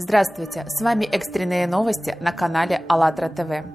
Здравствуйте, с вами экстренные новости на канале АЛЛАТРА ТВ.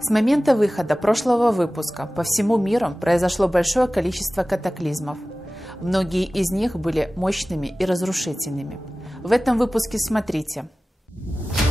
С момента выхода прошлого выпуска по всему миру произошло большое количество катаклизмов. Многие из них были мощными и разрушительными. В этом выпуске смотрите –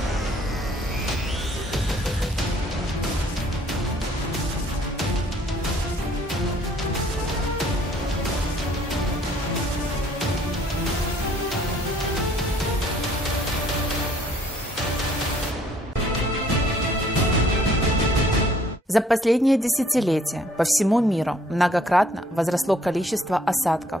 За последние десятилетия по всему миру многократно возросло количество осадков.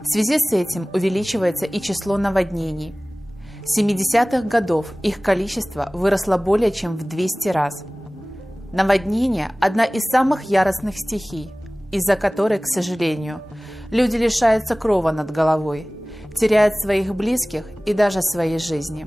В связи с этим увеличивается и число наводнений. С 70-х годов их количество выросло более чем в 200 раз. Наводнение – одна из самых яростных стихий, из-за которой, к сожалению, люди лишаются крова над головой, теряют своих близких и даже свои жизни.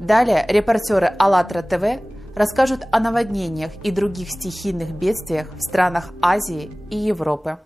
Далее репортеры АЛЛАТРА ТВ расскажут о наводнениях и других стихийных бедствиях в странах Азии и Европы.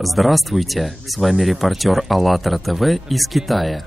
Здравствуйте, с вами репортер АЛЛАТРА ТВ из Китая.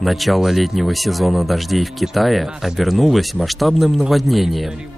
Начало летнего сезона дождей в Китае обернулось масштабным наводнением.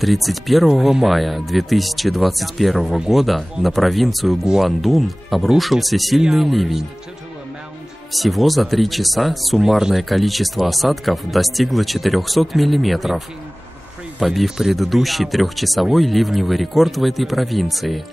31 мая 2021 года на провинцию Гуандун обрушился сильный ливень, всего за три часа суммарное количество осадков достигло 400 мм, побив предыдущий трехчасовой ливневый рекорд в этой провинции.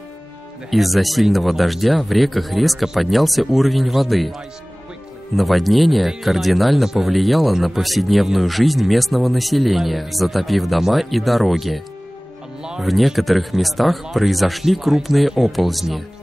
Из-за сильного дождя в реках резко поднялся уровень воды. Наводнение кардинально повлияло на повседневную жизнь местного населения, затопив дома и дороги. В некоторых местах произошли крупные оползни –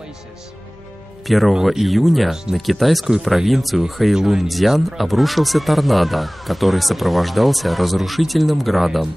1 июня на китайскую провинцию Хэйлунцзян обрушился торнадо, который сопровождался разрушительным градом.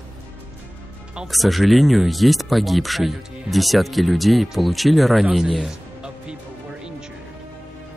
К сожалению, есть погибший. Десятки людей получили ранения.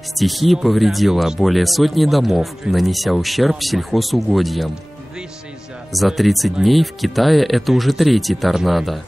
Стихия повредила более сотни домов, нанеся ущерб сельхозугодьям. За 30 дней в Китае это уже третий торнадо.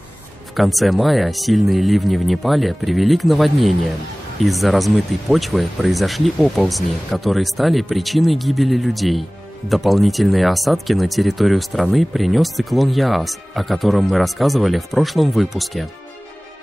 В конце мая сильные ливни в Непале привели к наводнениям, из-за размытой почвы произошли оползни, которые стали причиной гибели людей. Дополнительные осадки на территорию страны принес циклон Яас, о котором мы рассказывали в прошлом выпуске.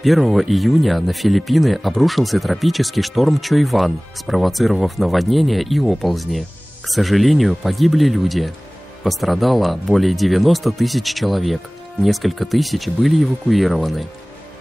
1 июня на Филиппины обрушился тропический шторм Чойван, спровоцировав наводнение и оползни. К сожалению, погибли люди. Пострадало более 90 тысяч человек, несколько тысяч были эвакуированы.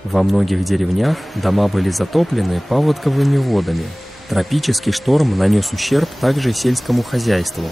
Во многих деревнях дома были затоплены паводковыми водами. Тропический шторм нанес ущерб также сельскому хозяйству.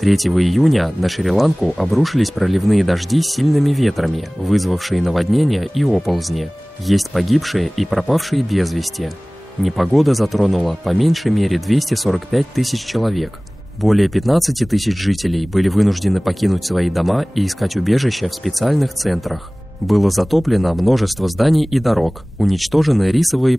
3 июня на Шри-Ланку обрушились проливные дожди с сильными ветрами, вызвавшие наводнения и оползни. Есть погибшие и пропавшие без вести. Непогода затронула по меньшей мере 245 тысяч человек. Более 15 тысяч жителей были вынуждены покинуть свои дома и искать убежище в специальных центрах. Было затоплено множество зданий и дорог, уничтожены рисовые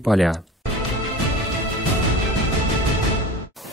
поля.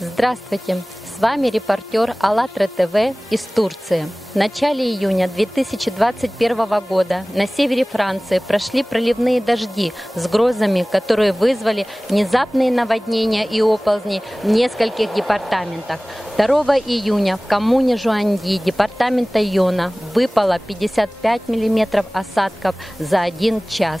Здравствуйте! С вами репортер АЛЛАТРА ТВ из Турции. В начале июня 2021 года на севере Франции прошли проливные дожди с грозами, которые вызвали внезапные наводнения и оползни в нескольких департаментах. 2 июня в коммуне Жуанди департамента Йона выпало 55 мм осадков за один час.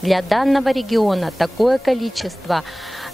Для данного региона такое количество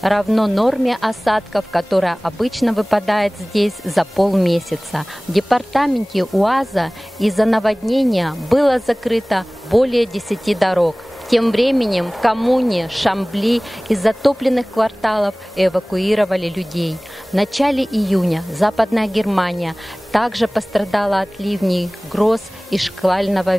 равно норме осадков, которая обычно выпадает здесь за полмесяца. В департаменте УАЗа из-за наводнения было закрыто более 10 дорог. Тем временем в коммуне Шамбли из затопленных кварталов эвакуировали людей. В начале июня Западная Германия также пострадала от ливней, гроз и шквального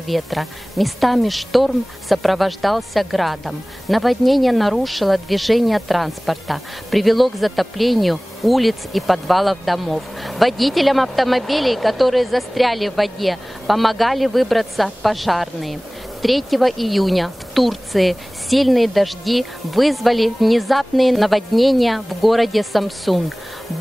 ветра. Местами шторм сопровождался градом. Наводнение нарушило движение транспорта, привело к затоплению улиц и подвалов домов. Водителям автомобилей, которые застряли в воде, помогали выбраться пожарные. 3 июня в Турции сильные дожди вызвали внезапные наводнения в городе Самсун.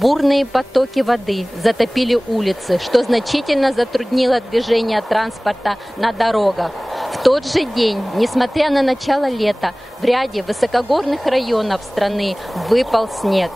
Бурные потоки воды затопили улицы, что значительно затруднило движение транспорта на дорогах. В тот же день, несмотря на начало лета, в ряде высокогорных районов страны выпал снег.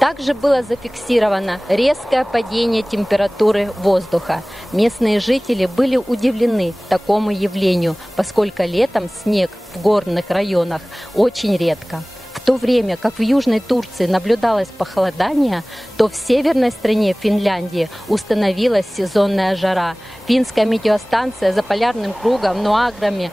Также было зафиксировано резкое падение температуры воздуха. Местные жители были удивлены такому явлению, поскольку летом снег в горных районах очень редко. В то время как в Южной Турции наблюдалось похолодание, то в северной стране Финляндии установилась сезонная жара. Финская метеостанция за полярным кругом в Нуаграме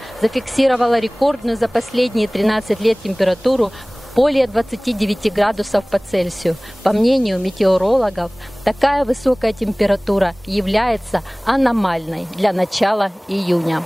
зафиксировала рекордную за последние 13 лет температуру более 29 градусов по Цельсию. По мнению метеорологов, такая высокая температура является аномальной для начала июня.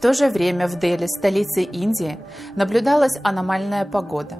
В то же время в Дели, столице Индии, наблюдалась аномальная погода.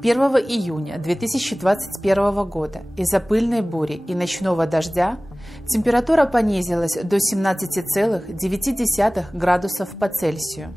1 июня 2021 года из-за пыльной бури и ночного дождя температура понизилась до 17,9 градусов по Цельсию.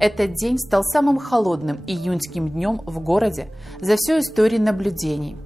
Этот день стал самым холодным июньским днем в городе за всю историю наблюдений.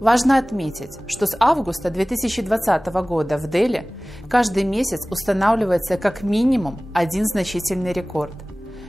Важно отметить, что с августа 2020 года в Дели каждый месяц устанавливается как минимум один значительный рекорд.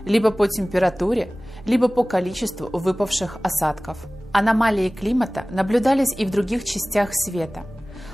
Либо по температуре, либо по количеству выпавших осадков. Аномалии климата наблюдались и в других частях света.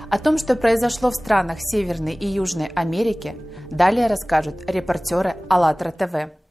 О том, что произошло в странах Северной и Южной Америки, далее расскажут репортеры АЛЛАТРА ТВ.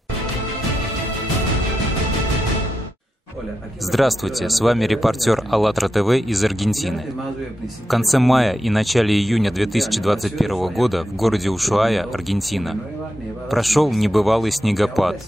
Здравствуйте, с вами репортер АЛЛАТРА ТВ из Аргентины. В конце мая и начале июня 2021 года в городе Ушуая, Аргентина, прошел небывалый снегопад.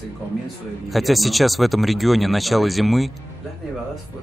Хотя сейчас в этом регионе начало зимы,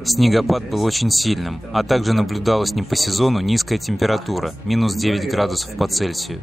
снегопад был очень сильным, а также наблюдалась не по сезону низкая температура, минус 9 градусов по Цельсию.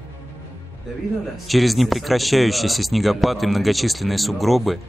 Через непрекращающийся снегопад и многочисленные сугробы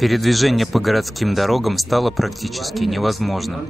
Передвижение по городским дорогам стало практически невозможным.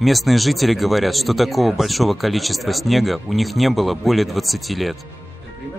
Местные жители говорят, что такого большого количества снега у них не было более 20 лет.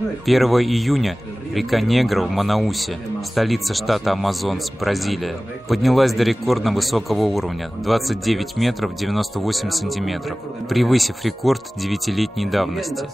1 июня река Негра в Манаусе, столица штата Амазонс, Бразилия, поднялась до рекордно высокого уровня – 29 метров 98 сантиметров, превысив рекорд девятилетней давности.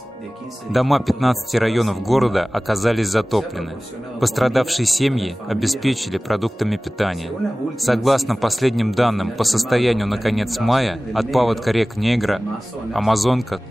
Дома 15 районов города оказались затоплены. Пострадавшие семьи обеспечили продуктами питания. Согласно последним данным, по состоянию на конец мая от паводка рек Негра, Амазонка,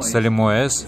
Салимоэс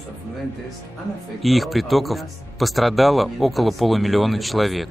и их притоков пострадало около полумиллиона человек.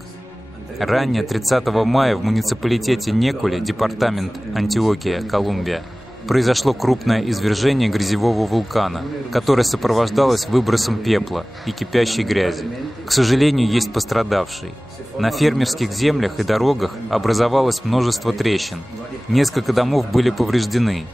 Ранее 30 мая в муниципалитете Некуле, департамент Антиокия, Колумбия, произошло крупное извержение грязевого вулкана, которое сопровождалось выбросом пепла и кипящей грязи. К сожалению, есть пострадавшие. На фермерских землях и дорогах образовалось множество трещин. Несколько домов были повреждены.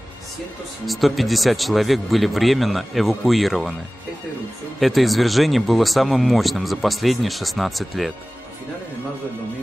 150 человек были временно эвакуированы. Это извержение было самым мощным за последние 16 лет.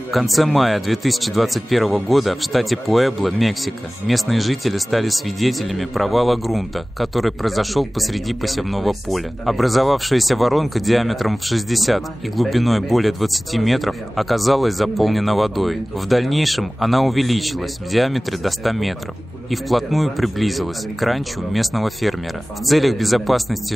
В конце мая 2021 года в штате Пуэбло, Мексика, местные жители стали свидетелями провала грунта, который произошел посреди посевного поля. Образовавшаяся воронка диаметром в 60 и глубиной более 20 метров оказалась заполнена водой. В дальнейшем она увеличилась в диаметре до 100 метров и вплотную приблизилась к ранчу местного фермера. В целях безопасности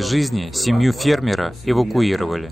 жизни семью фермера эвакуировали.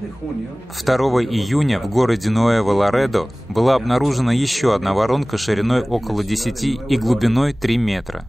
2 июня в городе Ноэво-Лоредо была обнаружена еще одна воронка шириной около 10 и глубиной 3 метра.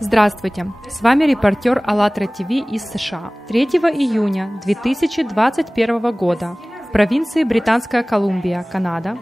Здравствуйте! С вами репортер АЛЛАТРА ТВ из США. 3 июня 2021 года в провинции Британская Колумбия, Канада,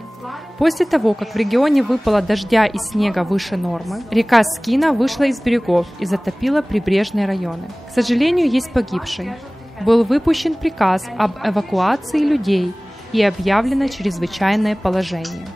после того, как в регионе выпало дождя и снега выше нормы, река Скина вышла из берегов и затопила прибрежные районы. К сожалению, есть погибшие. был выпущен приказ об эвакуации людей и объявлено чрезвычайное положение.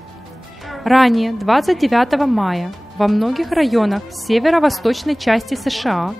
Ранее, 29 мая, во многих районах северо-восточной части США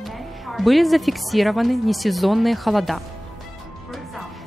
были зафиксированы несезонные холода.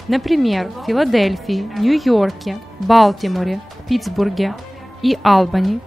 Например, в Филадельфии, Нью-Йорке, Балтиморе, Питтсбурге и Албани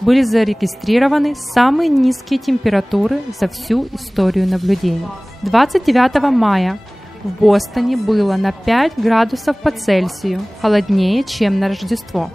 были зарегистрированы самые низкие температуры за всю историю наблюдений. 29 мая в Бостоне было на 5 градусов по Цельсию холоднее, чем на Рождество.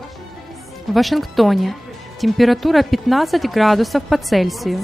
В Вашингтоне температура 15 градусов по Цельсию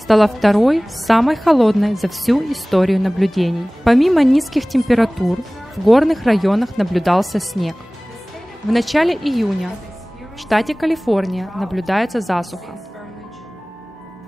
стала второй самой холодной за всю историю наблюдений. Помимо низких температур, в горных районах наблюдался снег. В начале июня в штате Калифорния наблюдается засуха.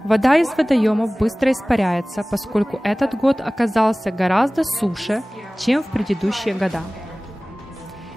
Вода из водоемов быстро испаряется, поскольку этот год оказался гораздо суше, чем в предыдущие года.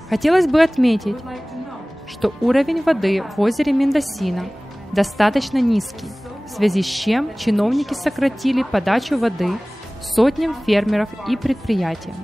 Хотелось бы отметить, что уровень воды в озере Мендосина достаточно низкий, в связи с чем чиновники сократили подачу воды сотням фермеров и предприятиям.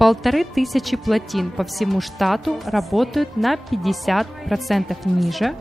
Полторы тысячи плотин по всему штату работают на 50% ниже,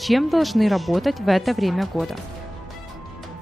чем должны работать в это время года.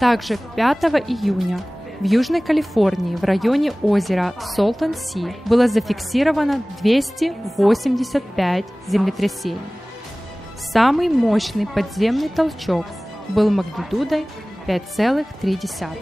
Также 5 июня в Южной Калифорнии в районе озера Солтон-Си было зафиксировано 285 землетрясений. Самый мощный подземный толчок был магнитудой 5,3.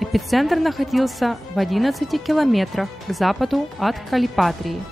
Эпицентр находился в 11 километрах к западу от Калипатрии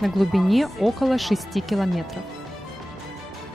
на глубине около 6 километров.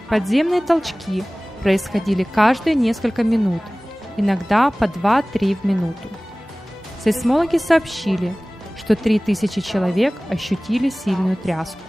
Подземные толчки происходили каждые несколько минут – иногда по 2-3 в минуту. Сейсмологи сообщили, что 3000 человек ощутили сильную тряску.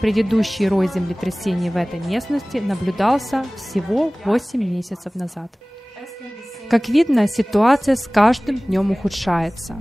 Предыдущий рой землетрясений в этой местности наблюдался всего 8 месяцев назад. Как видно, ситуация с каждым днем ухудшается.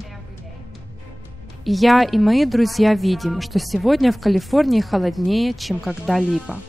И я и мои друзья видим, что сегодня в Калифорнии холоднее, чем когда-либо –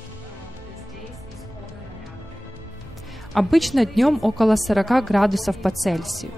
Обычно днем около 40 градусов по Цельсию.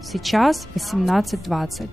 Сейчас 18-20.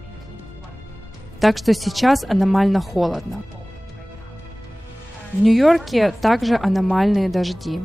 Так что сейчас аномально холодно. В Нью-Йорке также аномальные дожди.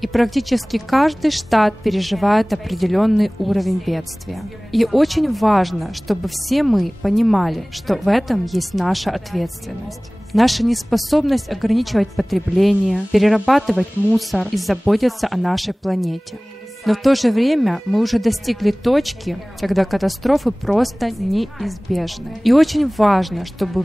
И практически каждый штат переживает определенный уровень бедствия. И очень важно, чтобы все мы понимали, что в этом есть наша ответственность. Наша неспособность ограничивать потребление, перерабатывать мусор и заботиться о нашей планете. Но в то же время мы уже достигли точки, когда катастрофы просто неизбежны. И очень важно, чтобы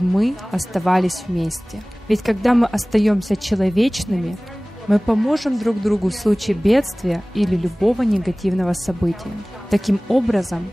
мы оставались вместе. Ведь когда мы остаемся человечными, мы поможем друг другу в случае бедствия или любого негативного события. Таким образом,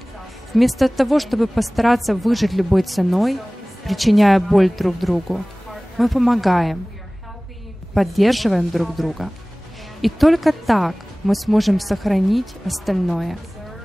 вместо того, чтобы постараться выжить любой ценой, причиняя боль друг другу, мы помогаем, поддерживаем друг друга. И только так мы сможем сохранить остальное,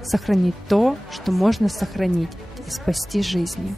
сохранить то, что можно сохранить, и спасти жизни.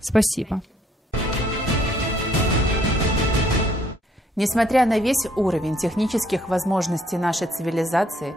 Спасибо. Несмотря на весь уровень технических возможностей нашей цивилизации,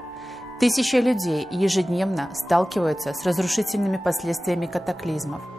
тысячи людей ежедневно сталкиваются с разрушительными последствиями катаклизмов –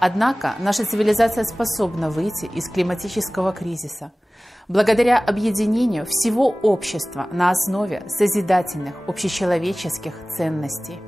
Однако наша цивилизация способна выйти из климатического кризиса благодаря объединению всего общества на основе созидательных общечеловеческих ценностей.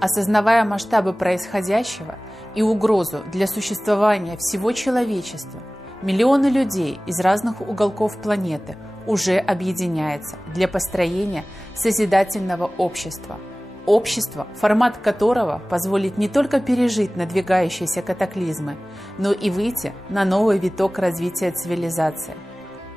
Осознавая масштабы происходящего и угрозу для существования всего человечества, миллионы людей из разных уголков планеты уже объединяются для построения созидательного общества – Общество, формат которого позволит не только пережить надвигающиеся катаклизмы, но и выйти на новый виток развития цивилизации.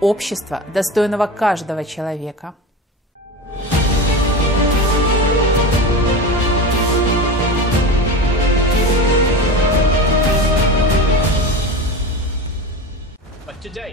Общество, достойного каждого человека –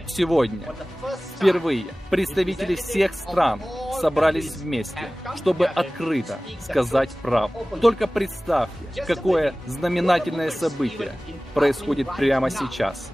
Сегодня впервые представители всех стран собрались вместе, чтобы открыто сказать правду. Только представьте, какое знаменательное событие происходит прямо сейчас.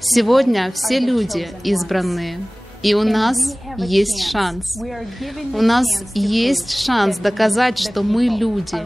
Сегодня все люди, избранные, И у нас есть шанс. У нас есть шанс доказать, что мы люди,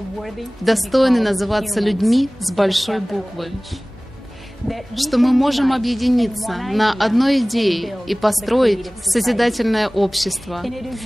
достойны называться людьми с большой буквы. Что мы можем объединиться на одной идее и построить созидательное общество.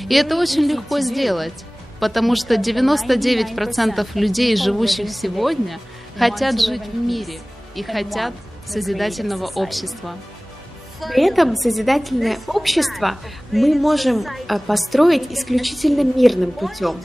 И это очень легко сделать, потому что 99% людей, живущих сегодня, хотят жить в мире и хотят созидательного общества. При этом созидательное общество мы можем э, построить исключительно мирным путем.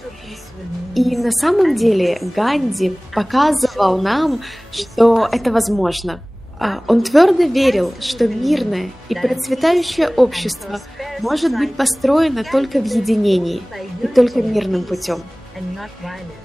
И на самом деле Ганди показывал нам, что это возможно. А, он твердо верил, что мирное и процветающее общество может быть построено только в единении и только мирным путем.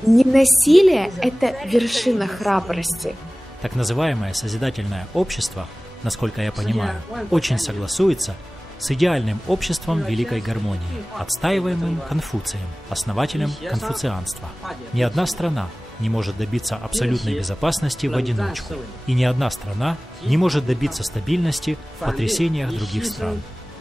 Ненасилие – это вершина храбрости. Так называемое созидательное общество насколько я понимаю, очень согласуется с идеальным обществом великой гармонии, отстаиваемым Конфуцием, основателем конфуцианства. Ни одна страна не может добиться абсолютной безопасности в одиночку, и ни одна страна не может добиться стабильности в потрясениях других стран.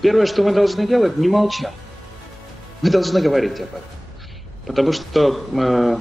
Первое, что мы должны делать, не молчать. Мы должны говорить об этом. Потому что э,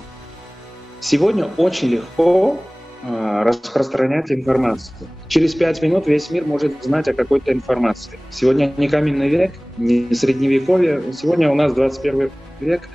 сегодня очень легко Э, распространять информацию. Через пять минут весь мир может знать о какой-то информации. Сегодня не каменный век, не средневековье, сегодня у нас 21 век,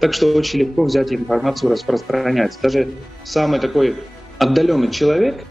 так что очень легко взять информацию, распространять. Даже самый такой отдаленный человек,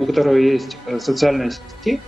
у которого есть э, социальная сеть,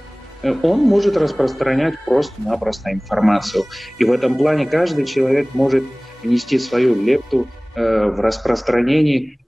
э, он может распространять просто-напросто информацию. И в этом плане каждый человек может внести свою лепту в распространении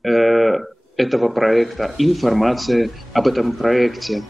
этого проекта, информации об этом проекте.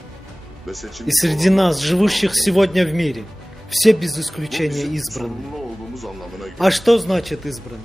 И среди нас, живущих сегодня в мире, все без исключения избраны. А что значит избраны?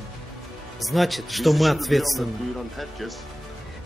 Значит, что мы ответственны.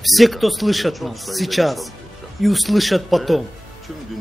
Все, кто слышат нас сейчас и услышат потом,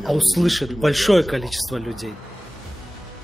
а услышит большое количество людей.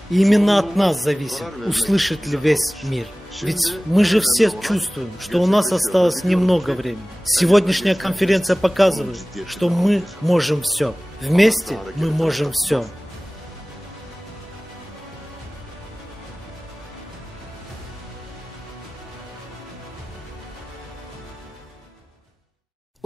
И именно от нас зависит, услышит ли весь мир. Ведь мы же все чувствуем, что у нас осталось немного времени. Сегодняшняя конференция показывает, что мы можем все. Вместе мы можем все.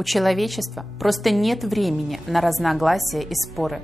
У человечества просто нет времени на разногласия и споры.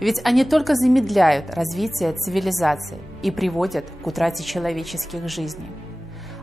Ведь они только замедляют развитие цивилизации и приводят к утрате человеческих жизней.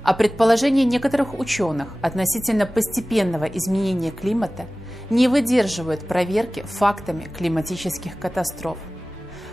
А предположения некоторых ученых относительно постепенного изменения климата не выдерживают проверки фактами климатических катастроф.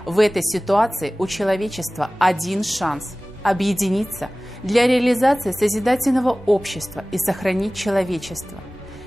В этой ситуации у человечества один шанс – объединиться для реализации созидательного общества и сохранить человечество.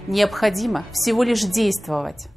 Необходимо всего лишь действовать.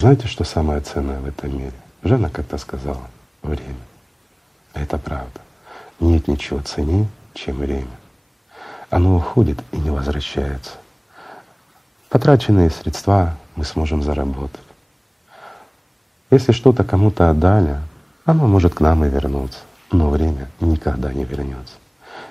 Знаете, что самое ценное в этом мире? Жена как-то сказала — время. Это правда. Нет ничего ценнее, чем время. Оно уходит и не возвращается. Потраченные средства мы сможем заработать. Если что-то кому-то отдали, оно может к нам и вернуться, но время никогда не вернется.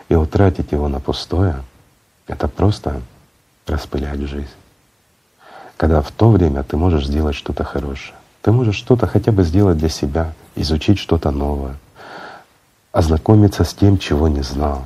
И утратить его на пустое — это просто распылять жизнь когда в то время ты можешь сделать что-то хорошее. Ты можешь что-то хотя бы сделать для себя, изучить что-то новое, ознакомиться с тем, чего не знал.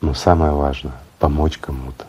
Но самое важное — помочь кому-то,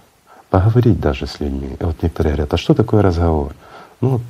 поговорить даже с людьми. И вот некоторые говорят, а что такое разговор? Ну,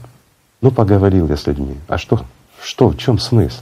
ну поговорил я с людьми. А что, что, в чем смысл?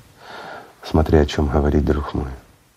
Смотри, о чем говорит друг мой.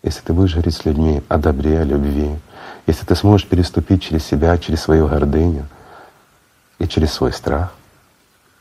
Если ты будешь говорить с людьми о добре, о любви, если ты сможешь переступить через себя, через свою гордыню — и через свой страх.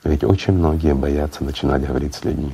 Ведь очень многие боятся начинать говорить с людьми.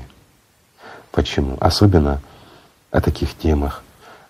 Почему? Особенно о таких темах,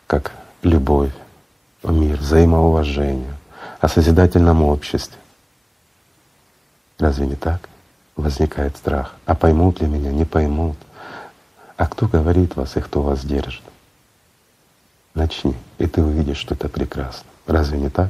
как любовь, мир, взаимоуважение, о созидательном обществе. Разве не так? Возникает страх. А поймут ли меня? Не поймут. А кто говорит вас и кто вас держит? Начни, и ты увидишь, что это прекрасно. Разве не так?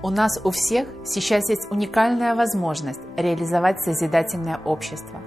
У нас у всех сейчас есть уникальная возможность реализовать созидательное общество.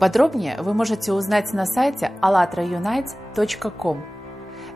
Подробнее вы можете узнать на сайте allatraunite.com.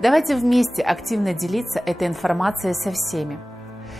Давайте вместе активно делиться этой информацией со всеми.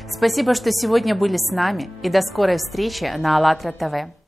Спасибо, что сегодня были с нами и до скорой встречи на АЛЛАТРА ТВ.